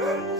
Thank you.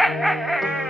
Hey, hey, hey!